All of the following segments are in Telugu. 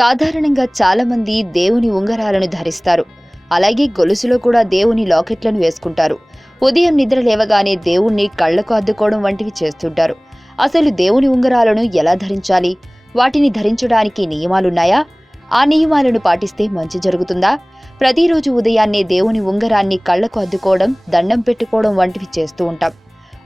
సాధారణంగా చాలామంది దేవుని ఉంగరాలను ధరిస్తారు. అలాగే గొలుసులో కూడా దేవుని లాకెట్లను వేసుకుంటారు. ఉదయం నిద్ర లేవగానే దేవుణ్ణి కళ్ళకు అద్దుకోవడం వంటివి చేస్తుంటారు. అసలు దేవుని ఉంగరాలను ఎలా ధరించాలి? వాటిని ధరించడానికి నియమాలున్నాయా? ఆ నియమాలను పాటిస్తే మంచి జరుగుతుందా? ప్రతిరోజు ఉదయాన్నే దేవుని ఉంగరాన్ని కళ్ళకు అద్దుకోవడం దండం పెట్టుకోవడం వంటివి చేస్తూ ఉంటాం.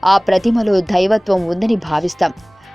ఆ ప్రతిమలో దైవత్వం ఉందని భావిస్తాం.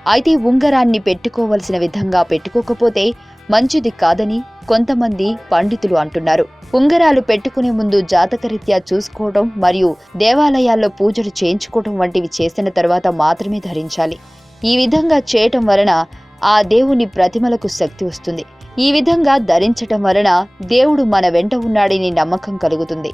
అయితే ఉంగరాన్ని పెట్టుకోవలసిన విధంగా పెట్టుకోకపోతే మంచిది కాదని కొంతమంది పండితులు అంటున్నారు. ఉంగరాలు పెట్టుకునే ముందు జాతకరీత్యా చూసుకోవడం మరియు దేవాలయాల్లో పూజలు చేయించుకోవడం వంటివి చేసిన తర్వాత మాత్రమే ధరించాలి. ఈ విధంగా చేయటం వలన ఆ దేవుని ప్రతిమలకు శక్తి వస్తుంది. ఈ విధంగా ధరించటం వలన దేవుడు మన వెంట ఉన్నాడని నమ్మకం కలుగుతుంది.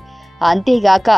అంతేగాక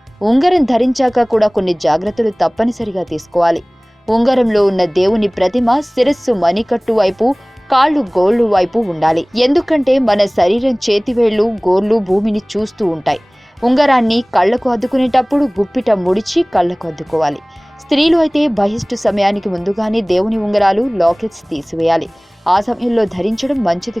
ఉంగరం ధరించాక కూడా కొన్ని జాగ్రత్తలు తప్పనిసరిగా తీసుకోవాలి. ఉంగరంలో ఉన్న దేవుని ప్రతిమ శిరస్సు మణికట్టు వైపు కాళ్ళు గోళ్ళు వైపు ఉండాలి. ఎందుకంటే మన శరీరం చేతివేళ్ళు గోర్లు భూమిని చూస్తూ ఉంటాయి. ఉంగరాన్ని కళ్ళకు అద్దుకునేటప్పుడు గుప్పిట ముడిచి కళ్ళకు అద్దుకోవాలి. స్త్రీలు అయితే బహిష్టు సమయానికి ముందుగానే దేవుని ఉంగరాలు లాకెట్స్ తీసివేయాలి. ఆ సమయంలో ధరించడం మంచిది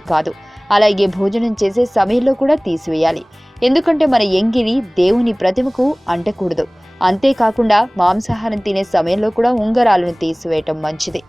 కాదు. అలాగే భోజనం చేసే సమయంలో కూడా తీసివేయాలి. ఎందుకంటే మన ఎంగిలి దేవుని ప్రతిమకు అంటకూడదు. అంతేకాకుండా మాంసాహారం తినే సమయంలో కూడా ఉంగరాలను తీసివేయటం మంచిది.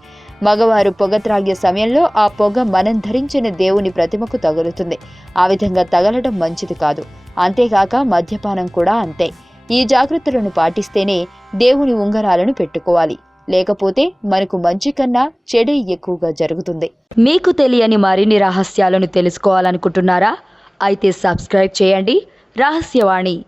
మగవారు పొగ త్రాగే సమయంలో ఆ పొగ మనం ధరించిన దేవుని ప్రతిమకు తగులుతుంది. ఆ విధంగా తగలడం మంచిది కాదు. అంతేకాక మద్యపానం కూడా అంతే. ఈ జాగ్రత్తలను పాటిస్తేనే దేవుని ఉంగరాలను పెట్టుకోవాలి. లేకపోతే మనకు మంచి కన్నా చెడే ఎక్కువగా జరుగుతుంది. మీకు తెలియని మరిన్ని రహస్యాలను తెలుసుకోవాలనుకుంటున్నారా? అయితే సబ్స్క్రైబ్ చేయండి. రహస్యవాణి.